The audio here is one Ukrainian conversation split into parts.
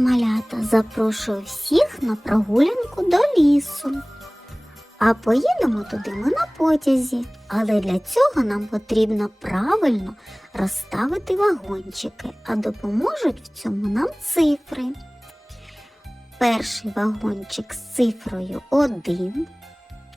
малята, запрошую всіх на прогулянку до лісу. А поїдемо туди ми на потязі, але для цього нам потрібно правильно розставити вагончики, а допоможуть в цьому нам цифри. Перший вагончик з цифрою 1,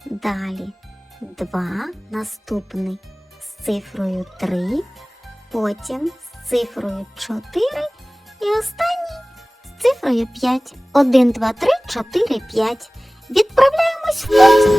далі 2, наступний з цифрою 3, потім з цифрою 4 і останній цифрою 5. 1, 2, 3, 4, 5. Відправляємось в путь.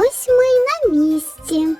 Ось ми й на місці.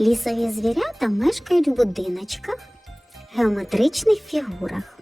Лісові звірята мешкають в будиночках, геометричних фігурах.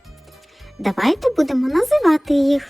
Давайте будемо називати їх.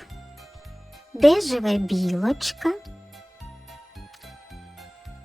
Де живе білочка?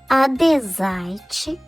А де зайчик?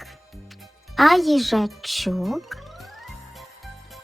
А їжачок?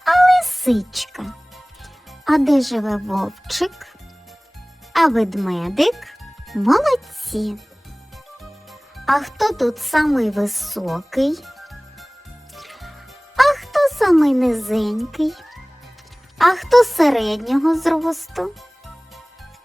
А лисичка? А де живе вовчик? А ведмедик? Молодці. А хто тут самий високий? А хто самий низенький? А хто середнього зросту?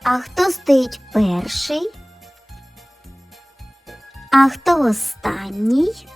А хто стоїть перший? А хто останній?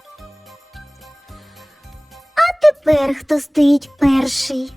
Тепер хто стоїть перший?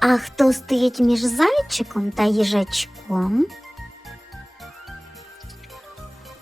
А хто стоїть між зайчиком та їжачком?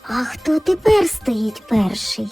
А хто тепер стоїть перший?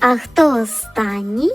А хто останній?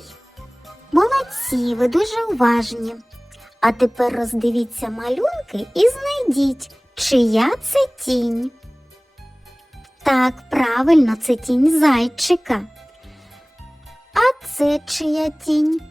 Молодці, ви дуже уважні. А тепер роздивіться малюнки і знайдіть, чия це тінь. Так, правильно, це тінь зайчика. Це чия тінь?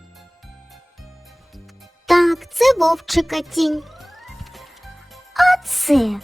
Так, це вовчика тінь. А це.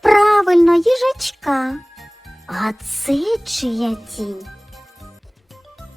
Правильно, їжачка. А це чия тінь?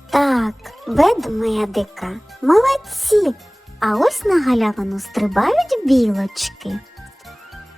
Так, ведмедика. Молодці. А ось на галявину стрибають білочки.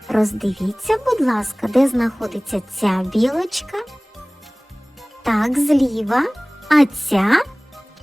Роздивіться, будь ласка, де знаходиться ця білочка. Так, зліва, а ця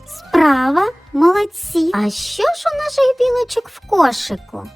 справа, молодці. А що ж у наших білочок в кошику?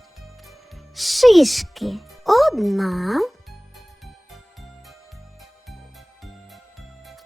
Шишки. Одна.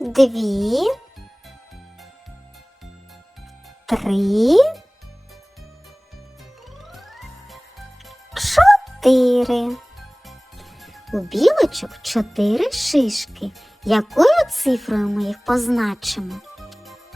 Дві. Три. Чотири. У білочок чотири шишки. Якою цифрою ми їх позначимо?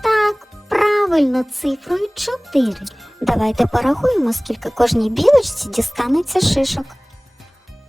Так, правильно, цифрою 4. Давайте порахуємо, скільки кожній білочці дістанеться шишок.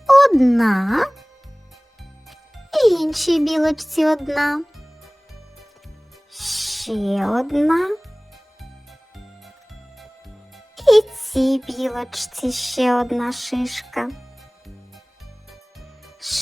Одна. І іншій білочці одна. Ще одна. І цій білочці ще одна шишка.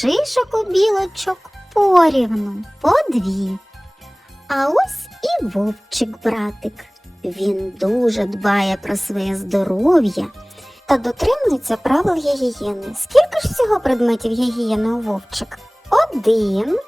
Шишок у білочок порівну по дві. А ось і вовчик братик. Він дуже дбає про своє здоров'я та дотримується правил гігієни. Скільки ж всього предметів гігієни у вовчик? Один.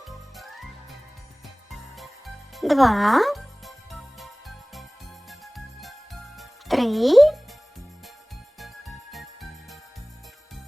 Два. Три.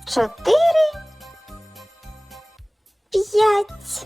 Чотири. П'ять.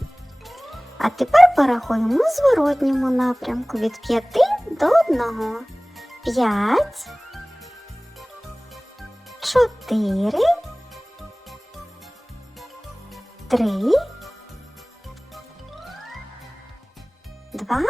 А тепер порахуємо у зворотньому напрямку від п'яти до одного. П'ять. Чотири. Три. Два.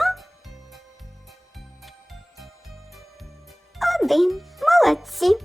Один. Молодці.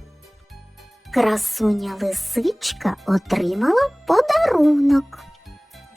Красуня лисичка отримала подарунок.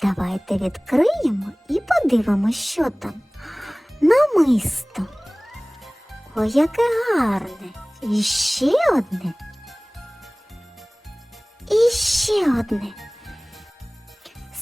Давайте відкриємо і подивимося, що там. Намисто. Ой, яке гарне. І ще одне. І ще одне.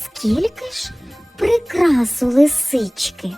Скільки ж прикрас у лисички?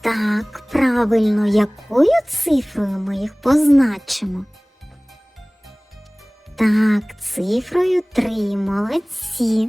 Так, правильно, якою цифрою ми їх позначимо? Так, цифрою 3, молодці.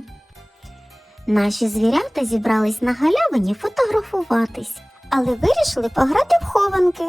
Наші звірята зібрались на галявині фотографуватись, але вирішили пограти в хованки.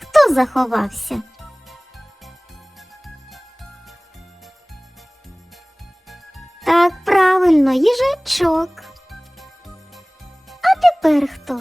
Хто заховався? Так, правильно, їжачок. А тепер хто?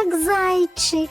Так, зайчик.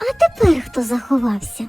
А тепер хто заховався?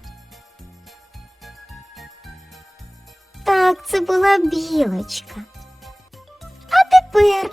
Так, це була білочка. А тепер.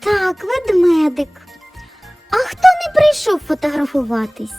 Так, ведмедик. А хто не прийшов фотографуватись?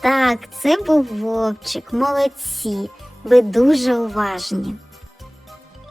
Так, це був вовчик, молодці. Ви дуже уважні.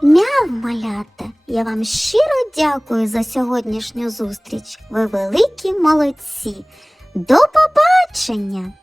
Мяв, малята, я вам щиро дякую за сьогоднішню зустріч. Ви великі молодці. До побачення!